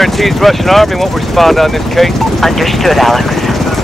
Guarantees Russian army won't respond on this case. Understood, Alex.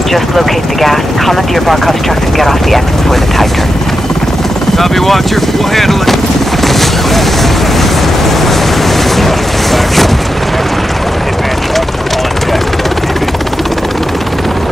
Just locate the gas, commandeer Barkov's truck, and get off the exit before the tide turns. Copy, Watcher. We'll handle it.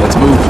Let's move.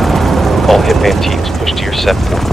All Hitman teams push to your set point.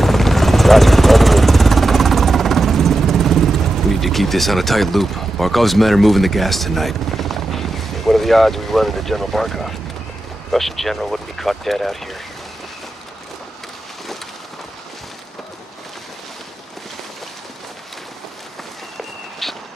We need to keep this on a tight loop. Barkov's men are moving the gas tonight What are the odds we run into General Barkov? Russian general wouldn't be caught dead out here.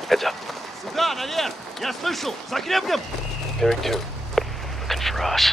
Heads up. Сюда, наверх! Я слышал! За гребнем! Hearing two. Looking for us.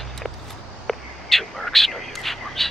Two mercs, no uniforms.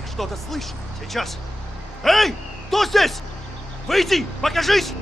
Я что-то слышу. Сейчас. Эй! Кто здесь? Выйди! Покажись!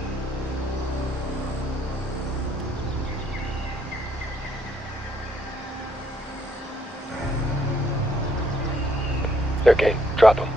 They're. Drop them.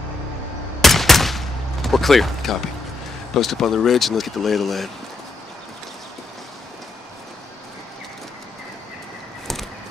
We're clear. Copy. Post up on the ridge and look at the lay of the land.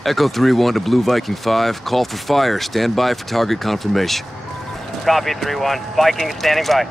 Echo 3-1 to Blue Viking 5. Call for fire. Stand by for target confirmation. Copy, 3-1. Viking standing by.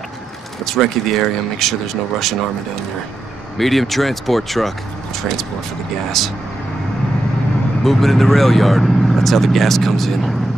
Let's recce the area and make sure there's no Russian army down there. Medium transport truck. Transport for the gas. Movement in the rail yard. That's how the gas comes in.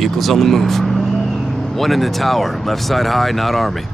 Vehicles on the move. One in the tower. Left side high, not army.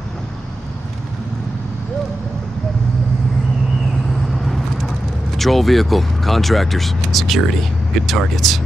Patrol vehicle. Contractors. Security. Good targets.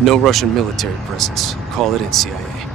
No Russian military presence. Call it in, CIA.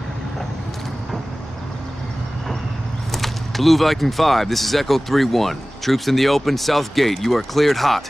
Blue Viking 5, this is Echo 3-1. Troops in the open, south gate. You are cleared hot.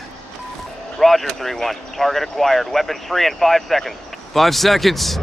Roger, 3-1. Target acquired. Weapons free in five seconds. Five seconds.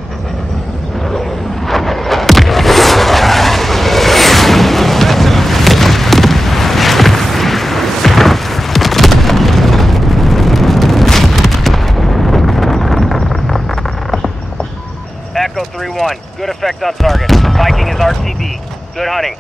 Echo 3-1. Good effect on target. Viking is RTB. Good hunting.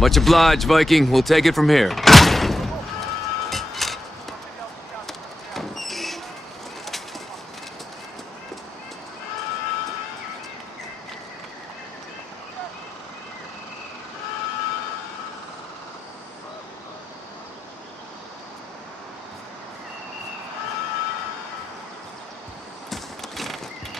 Much obliged, Viking. We'll take it from here.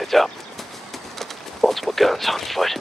Heads up. Multiple guns on foot.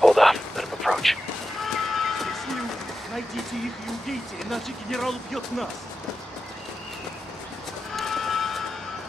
Hold off. Let him approach. Если вы найдите их и убейте, иначе генерал убьет нас.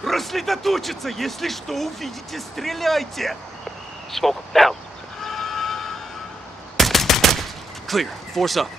Рассредоточиться! Если что увидите, стреляйте! Smoke him. Now. Clear. Force up.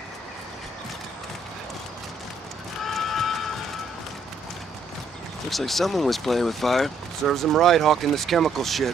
Looks like someone was playing with fire. Serves them right, hawking this chemical shit.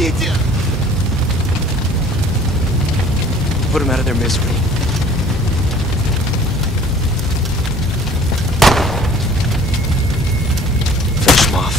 помогите! Put them out of their misery. Finish them off.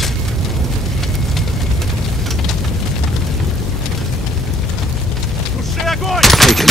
Туши огонь! Taken.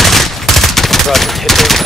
Roger. Hitman.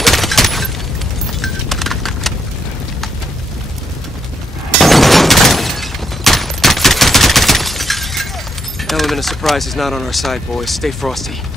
Element of surprise is not on our side, boys. Stay frosty.